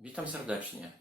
Witam serdecznie.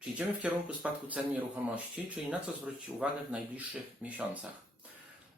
Czy idziemy w kierunku spadku cen nieruchomości, czyli na co zwrócić uwagę w najbliższych miesiącach?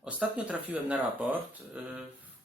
Ostatnio trafiłem na raport, y,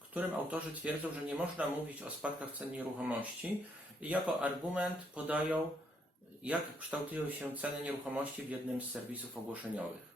w którym autorzy twierdzą, że nie można mówić o spadkach cen nieruchomości i jako argument podają, jak kształtują się ceny nieruchomości w jednym z serwisów ogłoszeniowych.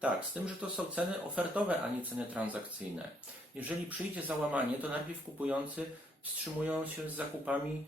Tak, z tym, że to są ceny ofertowe, a nie ceny transakcyjne. Jeżeli przyjdzie załamanie, to najpierw kupujący wstrzymują się z zakupami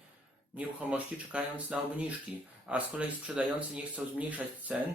nieruchomości, czekając na obniżki, a z kolei sprzedający nie chcą zmniejszać cen,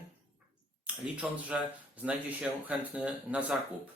licząc, że znajdzie się chętny na zakup.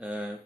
E,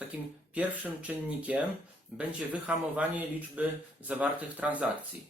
Takim pierwszym czynnikiem będzie wyhamowanie liczby zawartych transakcji.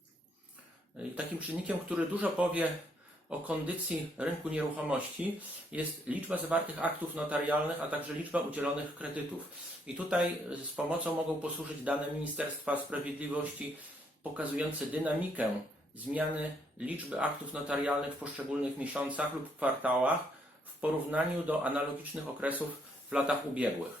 I takim czynnikiem, który dużo powie o kondycji rynku nieruchomości, jest liczba zawartych aktów notarialnych, a także liczba udzielonych kredytów. I tutaj z pomocą mogą posłużyć dane Ministerstwa Sprawiedliwości pokazujące dynamikę zmiany liczby aktów notarialnych w poszczególnych miesiącach lub kwartałach w porównaniu do analogicznych okresów w latach ubiegłych.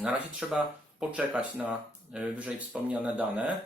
Na razie trzeba poczekać na e, wyżej wspomniane dane.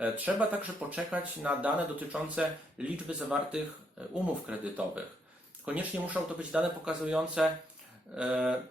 E, Trzeba także poczekać na dane dotyczące liczby zawartych e, umów kredytowych. Koniecznie muszą to być dane pokazujące e,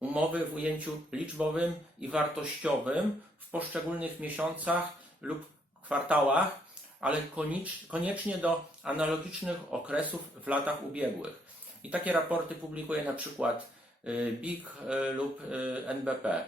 umowy w ujęciu liczbowym i wartościowym w poszczególnych miesiącach lub kwartałach, ale koniecznie do analogicznych okresów w latach ubiegłych. I takie raporty publikuje na przykład y, lub NBP.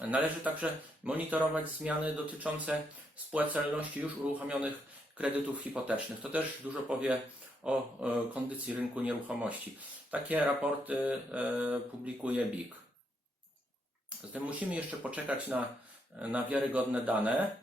Należy także monitorować zmiany dotyczące spłacalności już uruchomionych kredytów hipotecznych. To też dużo powie o e, kondycji rynku nieruchomości. Takie raporty e, publikuje BIK. Zatem musimy jeszcze poczekać na, na wiarygodne dane,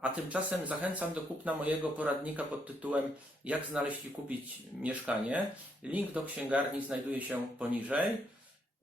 a tymczasem zachęcam do kupna mojego poradnika pod tytułem Jak znaleźć i kupić mieszkanie. Link do księgarni znajduje się poniżej.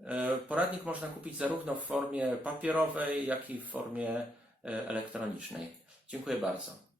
E, Poradnik można kupić zarówno w formie papierowej, jak i w formie e, elektronicznej. Dziękuję bardzo.